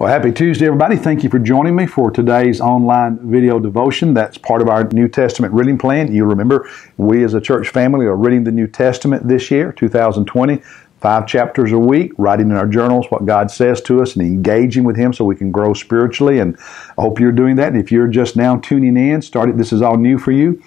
Well, happy Tuesday, everybody. Thank you for joining me for today's online video devotion. That's part of our New Testament reading plan. You remember, we as a church family are reading the New Testament this year, 2020, five chapters a week, writing in our journals what God says to us and engaging with Him so we can grow spiritually. And I hope you're doing that. And if you're just now tuning in, started, this is all new for you.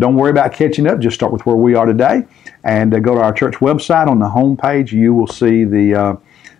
Don't worry about catching up. Just start with where we are today and uh, go to our church website. On the home page, you will see the uh,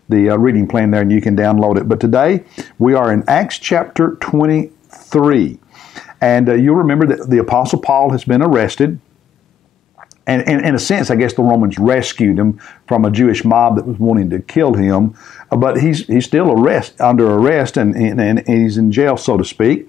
the uh, reading plan there and you can download it. But today we are in Acts chapter 23. And uh, you'll remember that the Apostle Paul has been arrested. And, and, in a sense, I guess the Romans rescued him from a Jewish mob that was wanting to kill him. But he's, he's still arrest, under arrest and, and, and he's in jail, so to speak.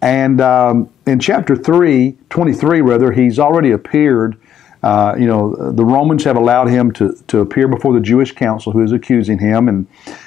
And um, in chapter 3, 23, rather, he's already appeared uh, you know, the Romans have allowed him to, to appear before the Jewish council who is accusing him, and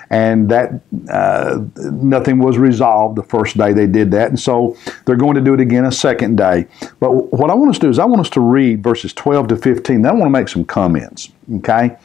and that uh, nothing was resolved the first day they did that, and so they're going to do it again a second day. But what I want us to do is I want us to read verses 12 to 15. Then I want to make some comments. Okay,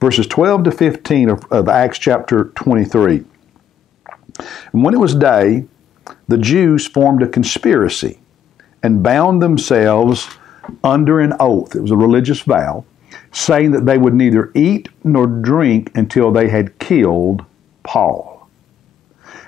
verses 12 to 15 of, of Acts chapter 23. And when it was day, the Jews formed a conspiracy and bound themselves under an oath, it was a religious vow, saying that they would neither eat nor drink until they had killed Paul.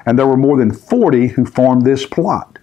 And there were more than 40 who formed this plot.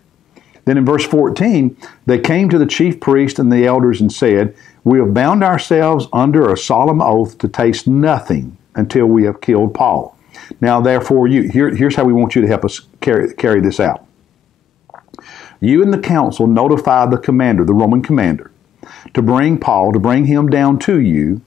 Then in verse 14, they came to the chief priest and the elders and said, We have bound ourselves under a solemn oath to taste nothing until we have killed Paul. Now, therefore, you here, here's how we want you to help us carry, carry this out. You and the council notify the commander, the Roman commander, to bring Paul, to bring him down to you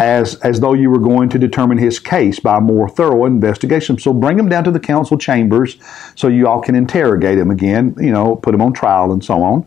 as, as though you were going to determine his case by a more thorough investigation. So bring him down to the council chambers so you all can interrogate him again, you know, put him on trial and so on.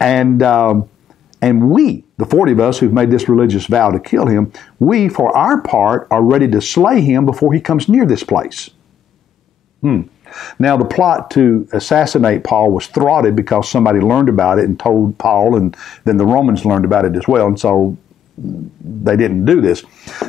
And, um, and we, the 40 of us who've made this religious vow to kill him, we, for our part, are ready to slay him before he comes near this place. Hmm. Now, the plot to assassinate Paul was thwarted because somebody learned about it and told Paul, and then the Romans learned about it as well, and so they didn't do this.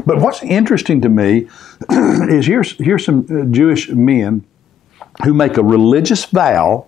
But what's interesting to me is here's, here's some uh, Jewish men who make a religious vow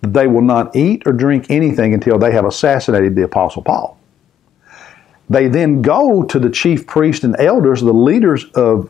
that they will not eat or drink anything until they have assassinated the Apostle Paul. They then go to the chief priests and elders, the leaders of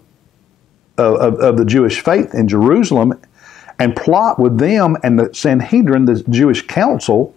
of, of the Jewish faith in Jerusalem and plot with them and the Sanhedrin, the Jewish council,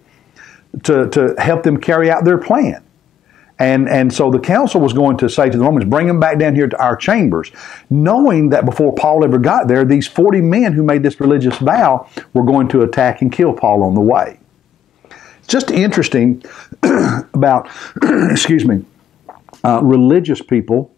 to, to help them carry out their plan. And, and so the council was going to say to the Romans, bring them back down here to our chambers, knowing that before Paul ever got there, these 40 men who made this religious vow were going to attack and kill Paul on the way. It's just interesting about, excuse me, uh, religious people,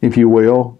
if you will,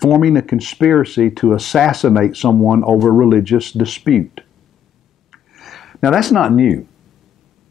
forming a conspiracy to assassinate someone over religious dispute. Now, that's not new.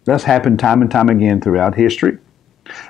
That's happened time and time again throughout history.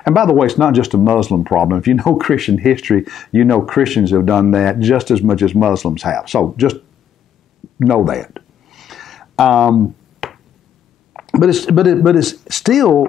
And by the way, it's not just a Muslim problem. If you know Christian history, you know Christians have done that just as much as Muslims have. So just know that. Um, but it's but it, but it's still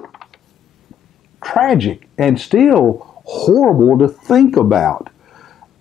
tragic and still horrible to think about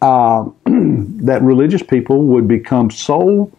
uh, that religious people would become so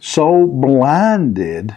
so blinded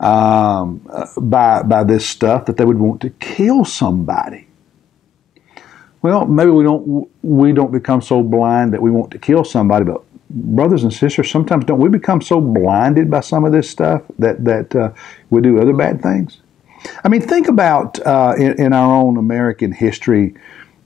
um, by by this stuff that they would want to kill somebody. Well, maybe we don't we don't become so blind that we want to kill somebody, but brothers and sisters, sometimes don't we become so blinded by some of this stuff that that uh, we do other bad things? I mean, think about uh, in, in, our own American history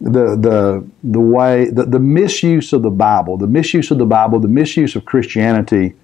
the the the way the, the misuse of the Bible, the misuse of the Bible, the misuse of Christianity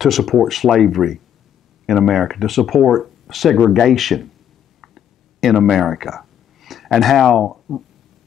to support slavery in America, to support segregation in America, and how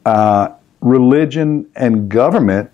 uh, religion and government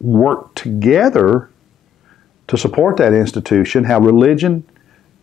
work together to support that institution. How religion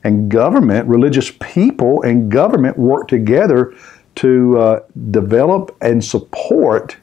and government, religious people and government work together to uh, develop and support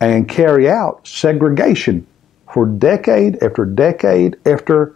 and carry out segregation for decade after decade after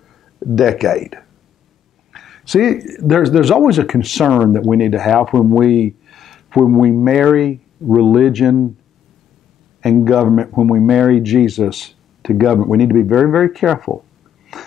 decade. See, there's there's always a concern that we need to have when we when we marry religion and government, when we marry Jesus to government. We need to be very, very careful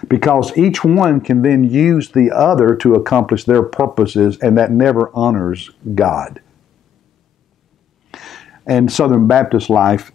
because each one can then use the other to accomplish their purposes, and that never honors God. And Southern Baptist life,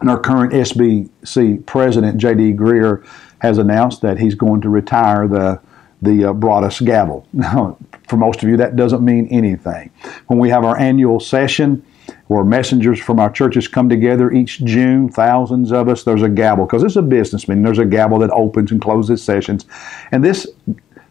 and our current SBC president, J.D. Greear, has announced that he's going to retire the the uh, Broadus gavel. Now, for most of you, that doesn't mean anything. When we have our annual session, where messengers from our churches come together each June, thousands of us, there's a gavel, because it's a business meeting. There's a gavel that opens and closes sessions. And this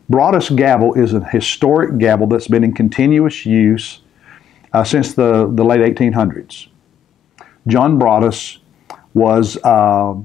Broadus gavel is a historic gavel that's been in continuous use uh, since the, the late 1800s. John Broadus was uh,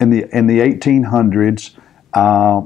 in the in the 1800s uh,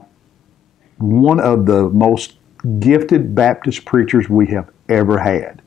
one of the most gifted Baptist preachers we have ever had.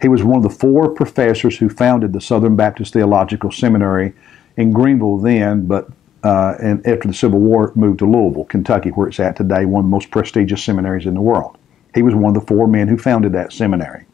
He was one of the four professors who founded the Southern Baptist Theological Seminary in Greenville then, but uh, and after the Civil War moved to Louisville, Kentucky, where it's at today, one of the most prestigious seminaries in the world. He was one of the four men who founded that seminary.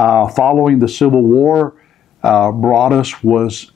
Uh, following the Civil War, uh, Broadus was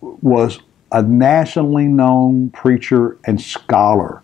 was a nationally known preacher and scholar.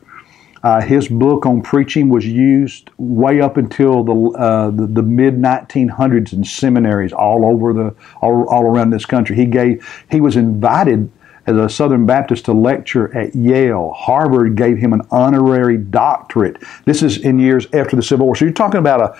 Uh, his book on preaching was used way up until the uh, the, the mid 1900s in seminaries all over the all, all around this country. He gave he was invited as a Southern Baptist to lecture at Yale. Harvard gave him an honorary doctorate. This is in years after the Civil War. So you're talking about a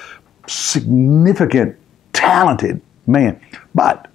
significant, talented man. But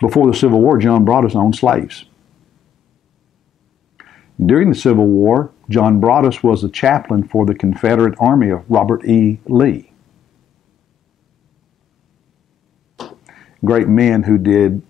before the Civil War, John Broadus owned slaves. During the Civil War, John Broadus was a chaplain for the Confederate Army of Robert E. Lee. Great men who did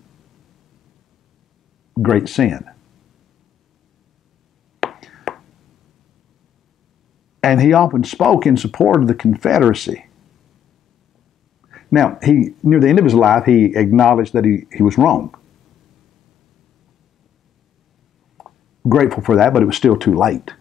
great sin. And he often spoke in support of the Confederacy. Now, he near the end of his life, he acknowledged that he, he was wrong. Grateful for that, but it was still too late.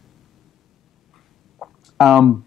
Um,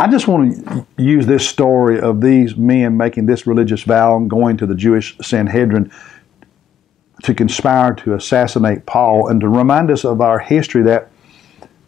I just want to use this story of these men making this religious vow and going to the Jewish Sanhedrin to conspire to assassinate Paul and to remind us of our history that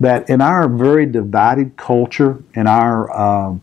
that in our very divided culture, in our um,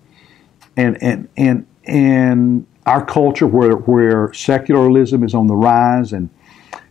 in, in, in, in our culture where, where secularism is on the rise and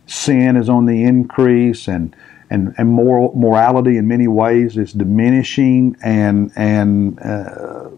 sin is on the increase and and, and moral morality in many ways is diminishing, and and uh,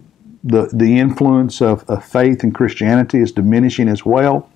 the the influence of, of faith and Christianity is diminishing as well.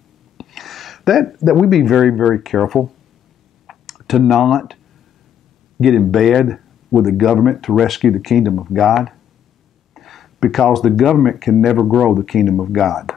That that we be very very careful to not get in bed with the government to rescue the kingdom of God, because the government can never grow the kingdom of God.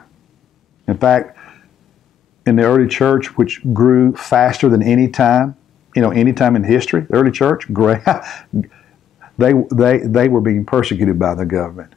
In fact, in the early church, which grew faster than any time you know, any time in history, the early church, they, they, they were being persecuted by the government.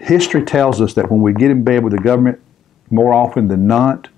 History tells us that when we get in bed with the government, more often than not,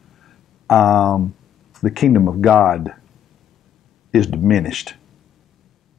um, the kingdom of God is diminished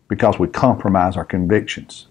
because we compromise our convictions.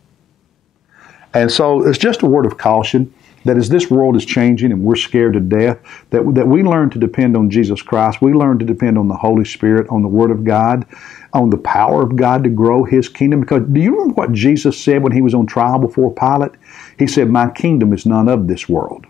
And so it's just a word of caution that as this world is changing and we're scared to death, that, that we learn to depend on Jesus Christ. We learn to depend on the Holy Spirit, on the Word of God, on the power of God to grow His kingdom. Because do you remember what Jesus said when He was on trial before Pilate? He said, My kingdom is none of this world.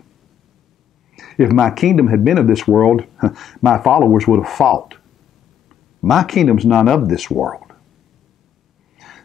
If my kingdom had been of this world, my followers would have fought. My kingdom's none of this world.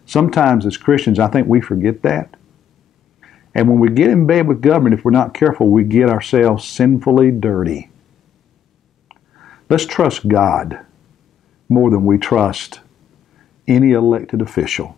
Sometimes as Christians, I think we forget that. And when we get in bed with government, if we're not careful, we get ourselves sinfully dirty. Let's trust God more than we trust any elected official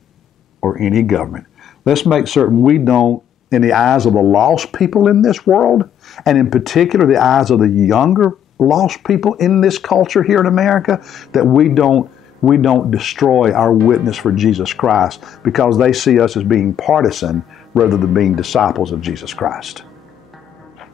or any government. Let's make certain we don't, in the eyes of the lost people in this world, and in particular the eyes of the younger lost people in this culture here in America, that we don't we don't destroy our witness for Jesus Christ because they see us as being partisan rather than being disciples of Jesus Christ.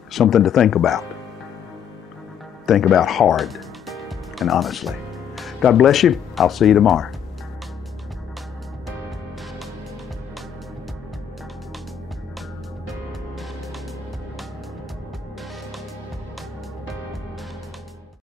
Something to think about. Think about hard and honestly. God bless you. I'll see you tomorrow.